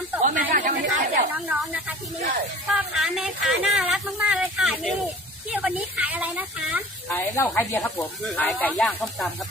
น้ำตกไทยนะคะเดี๋ยวน้องๆนะคะ ที่นี่พ่อค้าแม่ค้าน่ารักมากๆเลยค่ะนี่พี่วันนี้ขายอะไรนะคะขายเหล้าขายเบียร์ครับผมขายไก่ย่างส้มตำครับ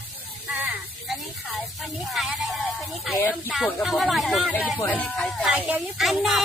อ่าวันนี้ขายวันนี้ขายอะไรเอ่ยวันนี้เคขายฟส้มญี่ปุ่นครับตำผมทำอร่อยญี่ปุ่นมากเคเลยฟญี่ปุ่นอันนี้ขายขายเกี๊ยวญี่ปุ่นอันแน่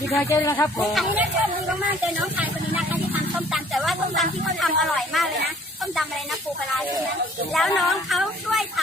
ที่เคยเจอนะครับผมอันนี้น่าเชื่อถือมากๆเลยน้องชายคนนี้นะคะที่ทำส้มตำแต่ว่าส้มตำที่เขาทำอร่อยมากเลยนะส้มตำอะไรนะปูปลาร้าใช่ไหมแล้วน้องเขาช่วยถ่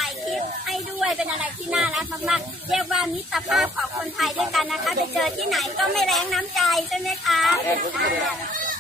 อะไรที่น่ารักมากๆ เรียกว่ามิตรภาพของคนไทยด้วยกันนะคะไปเจอที่ไหนก็ไม่แรงน้ำใจใช่ไหมคะอ่า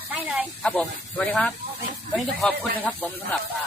ได้เลย ครับผมสวัสดีครับ วันนี้ต้องขอบคุณนะครับ ผมสำหรับอ่า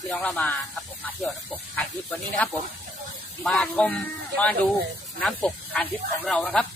พี่น้องเรามาครับผมมาเที่ยวน้ำตกทานทิพย์วันนี้นะครับผม มาชมมาดูน้ำตกทานทิพย์ของเรานะครับ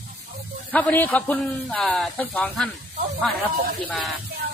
ครับวันนี้ขอบคุณอ่าทั้งสองท่านมากนะครับผมที่มา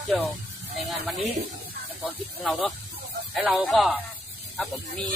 เที่ยวในงานวันนี้น้ำตกทิพย์ของเราเนาะและเราก็ครับผมมี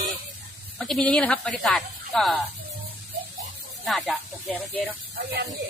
มันจะมีอย่างนี้นะครับบรรยากาศก็ น่าจะโอเคไหมเจ๊เนาะ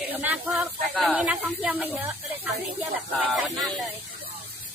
ดีมากเพราะวันนี้นักท่องเที่ยวไม่เยอะ ก็เลยทำให้เที่ยวแบบสบายใจมากเลย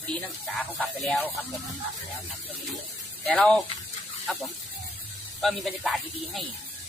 ดีนักศึกษาเขากลับไปแล้วครับผมกลับไปแล้วครับแต่เราครับผม ก็มีบรรยากาศดีๆให้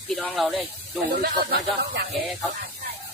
พี่น้องเราได้ดูสดนะจ๊ะเอ๋เขา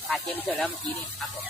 พาเจมไปเจอแล้วเมื่อกี้นี่ครับผม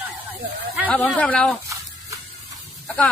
ครับผมสำหรับเรา แล้วก็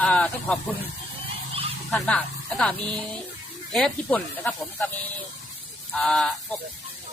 อ่าต้องขอบคุณทุกท่านมาก แล้วก็มี เทปญี่ปุ่นนะครับผมก็มีอ่าพวก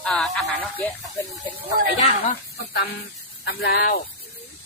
อ่าอาหารเนาะเยอะเป็นเป็นไก่ย่างเนาะต้มตำตำลาว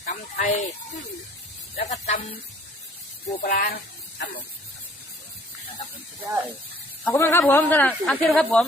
ตำไทย แล้วก็ตำปูปลาร้านครับผมขอบคุณมากครับผมสำหรับทางที่นครับผม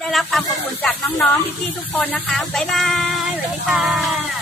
ได้รับความอบอุ่นจากน้องๆพี่ๆทุกคนนะคะบ๊ายบายสวัสดีค่ะ